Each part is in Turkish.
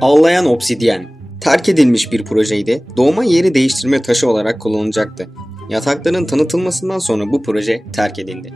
Ağlayan obsidyen. Terk edilmiş bir projeydi. Doğma yeri değiştirme taşı olarak kullanılacaktı. Yatakların tanıtılmasından sonra bu proje terk edildi.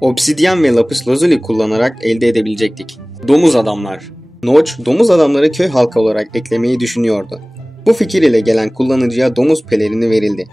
Obsidyen ve lapis lazuli kullanarak elde edebilecektik. Domuz adamlar. Notch, domuz adamları köy halkı olarak eklemeyi düşünüyordu. Bu fikir ile gelen kullanıcıya domuz pelerini verildi.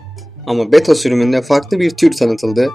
Ama beta sürümünde farklı bir tür tanıtıldı.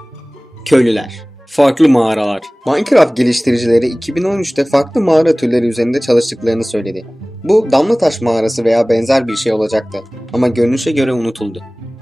Köylüler. Farklı mağaralar. Minecraft geliştiricileri 2013'te farklı mağara türleri üzerinde çalıştıklarını söyledi. Bu damla taş mağarası veya benzer bir şey olacaktı ama görünüşe göre unutuldu.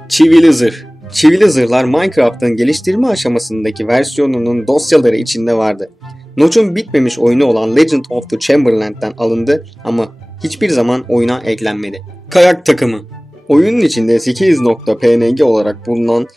Çivili zırh. Çivili zırhlar Minecraft'ın geliştirme aşamasındaki versiyonunun dosyaları içinde vardı. Notch'un bitmemiş oyunu olan Legend of the Chamberlain'den alındı ama hiçbir zaman oyuna eklenmedi. Kayak takımı. Oyunun içinde 8.png olarak bulunan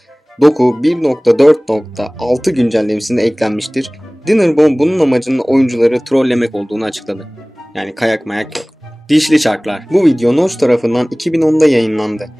Doku 1.4.6 güncellemesinde eklenmiştir. Dinnerbomb bunun amacının oyuncuları trollemek olduğunu açıkladı. Yani kayak mayak yok. Dişli Çarklar. Bu video Notch tarafından 2010'da yayınlandı.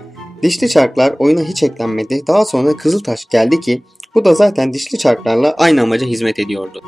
Dişli Çarklar oyuna hiç eklenmedi. Daha sonra Kızıltaş geldi ki bu da zaten dişli çarklarla aynı amaca hizmet ediyordu.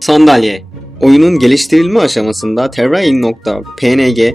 Sandalye Oyunun geliştirilme aşamasında Terrain.png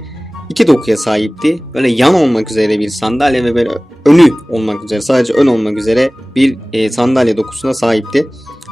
iki dokuya sahipti. Böyle yan olmak üzere bir sandalye ve böyle önü olmak üzere sadece ön olmak üzere bir e, sandalye dokusuna sahipti.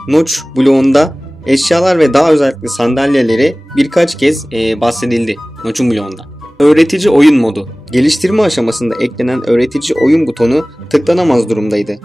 Notch bloğunda eşyalar ve daha özellikle sandalyeleri birkaç kez e, bahsedildi Notch'un bloğunda. Öğretici oyun modu. Geliştirme aşamasında eklenen öğretici oyun butonu tıklanamaz durumdaydı.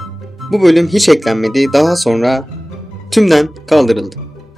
Bu bölüm hiç eklenmedi daha sonra tümden kaldırıldı.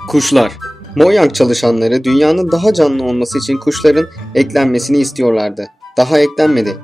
Kuşlar. Mojang çalışanları dünyanın daha canlı olması için kuşların eklenmesini istiyorlardı. Daha eklenmedi.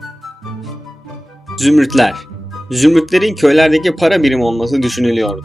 Zümrütler. Zümrütlerin köylerdeki para birimi olması düşünülüyordu.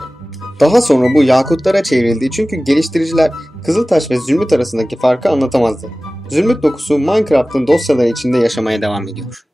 Daha sonra bu yakutlara çevrildi çünkü geliştiriciler Kızıltaş ve Zümrüt arasındaki farkı anlatamazdı. Zümrüt dokusu Minecraft'ın dosyaları içinde yaşamaya devam ediyor.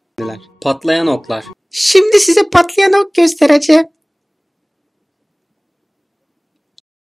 Patlayan oklar. Şimdi size patlayan ok göstereceğim.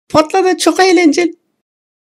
Patladı çok eğlenceli.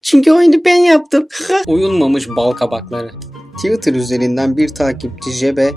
Çünkü oyunu ben yaptım. Uyulmamış bal kabakları. Twitter üzerinden bir takipçi Jebe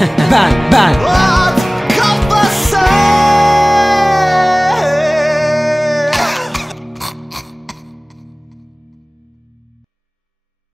bang, bang.